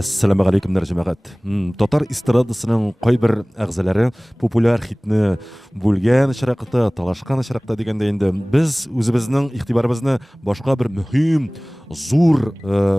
Assalamu алейкумдар жамағат. Татар эстрадасының кайбер әгъзалары популяр хитне бүлгән очракта, талашкан очракта дигәндә инде без үзебезнең игътибарыбызны башка бер мөһим, зур,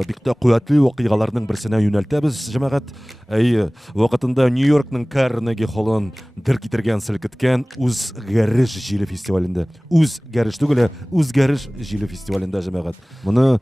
бик тә куәтле вакыйгаларның берсенә юнәлтәбез җәмәгать. Әй, вакытында Нью-Йоркның Карнеги холлын дер китергән, селкеткән үз гәреш җиле фестивалендә. Үз гәреш түгел, үз гәреш җиле фестивалендә җәмәгать. Моны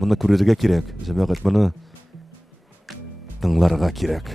моны күрергә кирәк, җәмәгать. Моны тыңларға керек.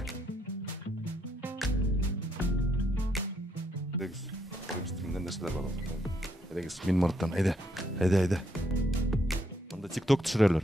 Мен марттан. Айда айда айда анда тик ток түсірерлер.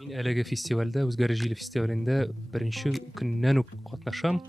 Мен әлеге фестивальда өзгәрі фестивалендә беренче көннән үк катнашам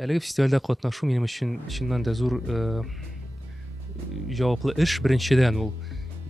әлеге фестивальдә катнашу минем өчен чыннан да зур җаваплы эш. Беренчедән ул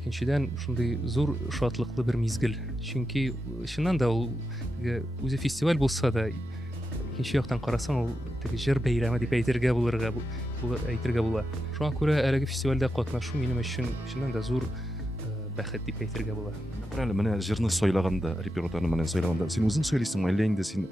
икенчедән шундый зур шатлыклы бер мизгел. Чөнки чыннан да ул үзе фестиваль булса да икенче яктан карасаң ул теге җыр бәйрәме дип әйтергә булырга әйтергә була. Шуңа күрә әлеге фестивальдә катнашу минем өчен чыннан да зур бәхет дип әйтергә була әле менә җырны сайлаганда репертуарны менә сайлаганда син үзең сөйлисеңме әллә инде син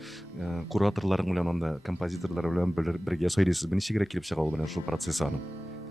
кураторларың белән анда композиторлар белән бергә сөйлисезме ничегрәк килеп чыга ул белән шул процесс аның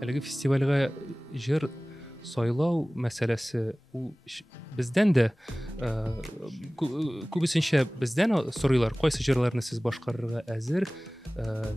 әлеге фестивальгә җыр сайлау мәсьәләсе ул бездән дә күбесенчә бездән сорыйлар кайсы җырларны сез башкарырга әзер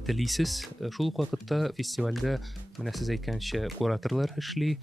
телисез шул ук вакытта фестивальдә менә сез әйткәнчә кураторлар эшли.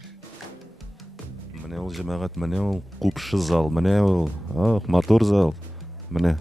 міне ол жамағат міне ол қупшы зал міне ол а, мотор зал міне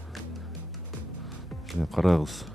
қараңыз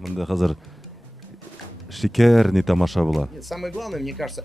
мында қазір шикарный тамаша была. Самое главное, мне кажется,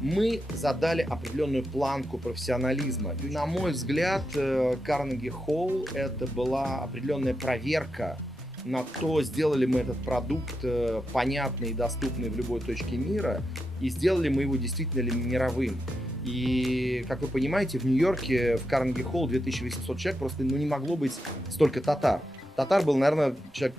мы задали определенную планку профессионализма. И, на мой взгляд, э, Карнеги Холл это была определенная проверка на то, сделали мы этот продукт понятный и доступный в любой точке мира, и сделали мы его действительно ли мировым. И, как вы понимаете, в Нью-Йорке, в Карнеги Холл 2800 человек, просто ну, не могло быть столько татар. Татар был, наверное, человек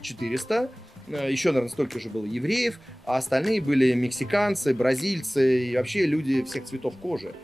400, еще, наверное, столько же было евреев, а остальные были мексиканцы, бразильцы и вообще люди всех цветов кожи.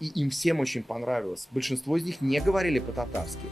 И им всем очень понравилось. Большинство из них не говорили по-татарски.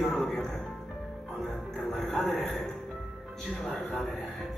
Yorilib edi. Uni tillarga da rahat, jillarga da rahat.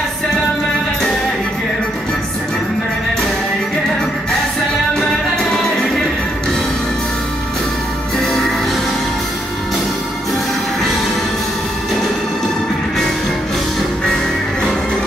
Assalomu alaykum, assalomu alaykum, assalomu alaykum.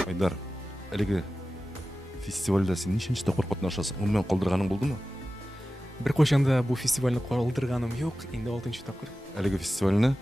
айдар әлеге фестивальдә син ничәнче тапкыр катнашасың umuman калдырганың булдымы бер кайчанда бу фестивальне калдырганым юк инде алтынчы тапкыр әлеге фестивальне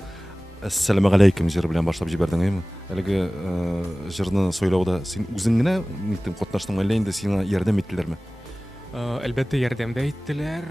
әссәламу алейкум җыры белән башлап җибәрдең әйме әлеге җырны сөйләүдә син үзең генә ниттең катнаштыңмы әллә инде сиңа ярдәм иттеләрме әлбәттә ярдәм дә иттеләр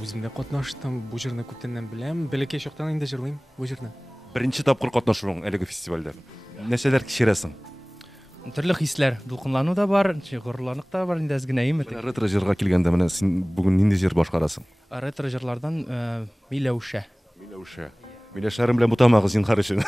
үзем дә катнаштым бу җырны күптәннән беләм бәләкәй чактан инде җырлыйм бу җырны беренче тапкыр катнашуың әлеге фестивальдә нәрсәләр кичерәсең төрле хисләр дулкынлану да бар горурланык та бар инде әз генә име ретро җырга килгәндә менә син бүген нинди җыр башкарасың ретро җырлардан миләүшә миләүшә миләүшәрең белән бутамагыз зинһар өчен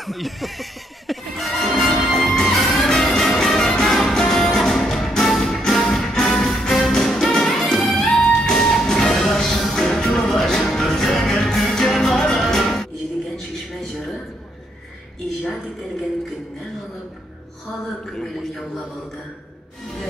иҗат ителгән көннән алып halı kümeli yollamalıdır.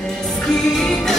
Eskiden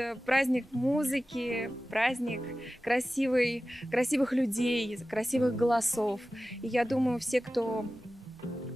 будет праздник музыки, праздник красивый, красивых людей, красивых голосов. И я думаю, все, кто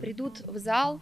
придут в зал,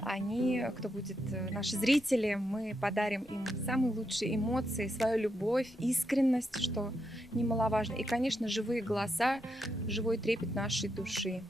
они, кто будет наши зрители, мы подарим им самые лучшие эмоции, свою любовь, искренность, что немаловажно. И, конечно, живые голоса, живой трепет нашей души.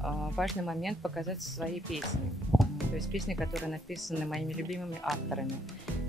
Важный момент показать свои песни. То есть песни, которые написаны моими любимыми авторами.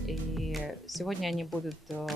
И сегодня они будут э,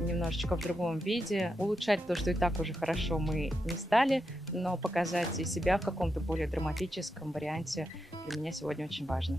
немножечко в другом виде. Улучшать то, что и так уже хорошо мы не стали, но показать и себя в каком-то более драматическом варианте для меня сегодня очень важно.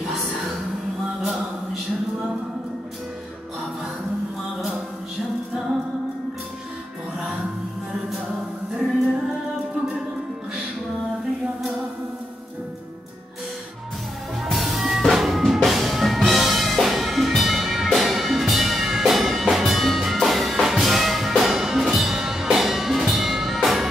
Ясалмаған жырлар